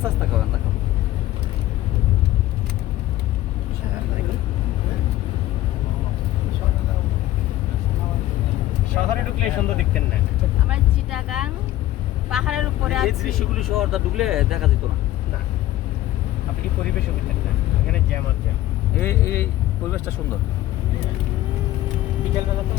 আস্তে আস্তে খাবেন দেখো। শহরে ঢুকলে সুন্দর দেখতেন না আমরা চিটাগাং পাহাড়ের উপরে এই দৃশ্যগুলি শহরটা ঢুকলে দেখা যেত না। না। আপনি পরিবেশও পেতেন না এখানে জ্যাম আর জ্যাম। এই এই পরিবেশটা সুন্দর। বিকেলবেলা তো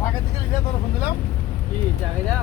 থাকে দিকে লিখে তোর ফোন দিলাম কি জায়গা